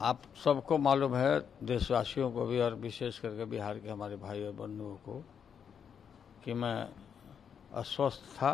आप सबको मालूम है, देशवासियों को भी और विशेष करके बिहार के हमारे भाई और बंधुओं को, कि मैं अस्वस्थ था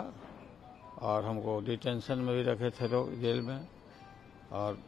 और हमको डिटेंशन में भी रखे थे लोग जेल में और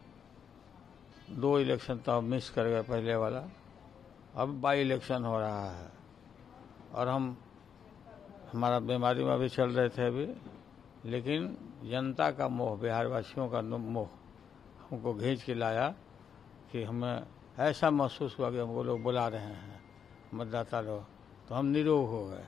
दो इलेक्शन तो हम मिस कर गए पहले वाला। अब बाई इलेक्शन हो रहा है और हम, हमारा बीमारी में भी चल रहे थे अभी, लेकिन जनता का मोह बिहार वासियों का मोह हमको घींच के लाया। कि हमें ऐसा महसूस हुआ कि हमको लोग बुला रहे हैं, मतदाता लोग। तो हम निरोग हो गए।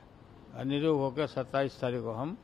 और निरोग होकर सत्ताईस तारीख को हम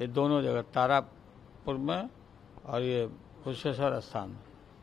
ये दोनों जगह, तारापुर में और ये कुशेश्वर स्थान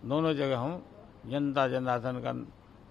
दोनों जगह हम जनता जनार्दन का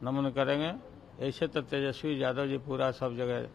नमन करेंगे। ऐसे तो तेजस्वी यादव जी पूरा सब जगह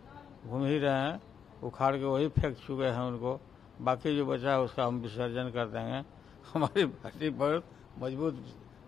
घूम ही रहे हैं, उखाड़ के वही फेंक चुके हैं उनको। बाकी जो बचा है उसका हम विसर्जन कर देंगे। हमारी पार्टी बहुत मज़बूत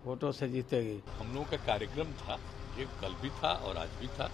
वोटों से जीतेगी। हम लोगों का कार्यक्रम था ये कल भी था और आज भी था।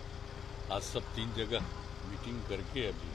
आज सब तीन जगह मीटिंग करके अभी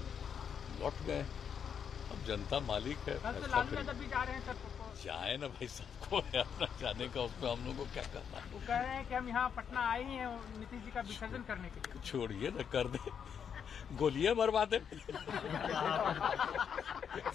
लौट गए अब जनता मालिक है हैं सर जाए ना भाई सबको अपना जाने का उसमें हम लोग को क्या करना वो कह रहे हैं कि हम यहाँ पटना आए ही हैं नीतीश जी का विसर्जन करने के लिए। छोड़िए ना कर दे। गोलियाँ मरवा दे।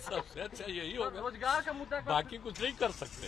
सबसे अच्छा यही होगा। रोज़गार का मुद्दा बाकी कुछ नहीं कर सकते।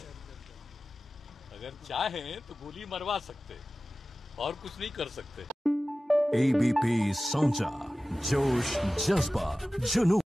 अगर चाहें तो गोली मरवा सकते, और कुछ नहीं कर सकते। एबीपी सोचा जोश जज्बा जुनू